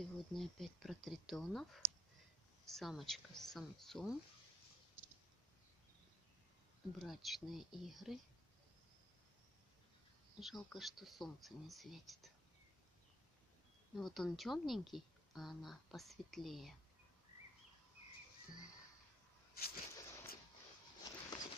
Сегодня опять про тритонов. Самочка с самцом. Брачные игры. Жалко, что солнце не светит. Вот он темненький, а она посветлее. Сейчас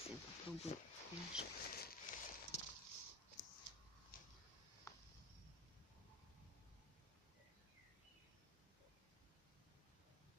я попробую фляжку.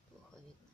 Плохо видно.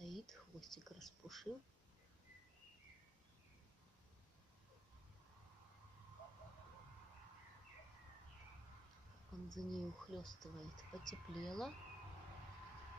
Стоит, хвостик распушил. Он за ней ухлестывает. Потеплело.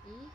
И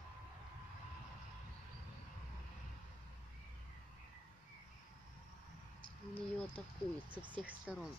он ее атакует со всех сторон.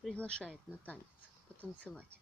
Приглашает на танец потанцевать.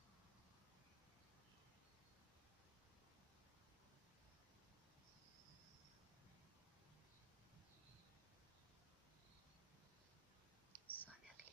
Замерли.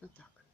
Вот так.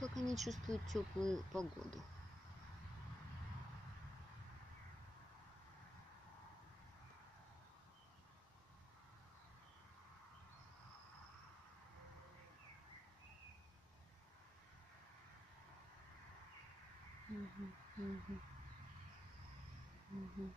Как они чувствуют теплую погоду. Мгм, мгм, мгм.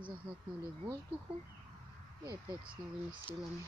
Заглотнули воздуху и опять с новыми силами.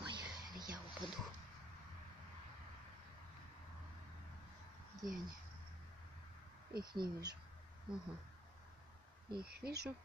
Ой, я упаду. Где они? Их не вижу. Ага. Их вижу,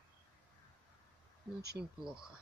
но очень плохо.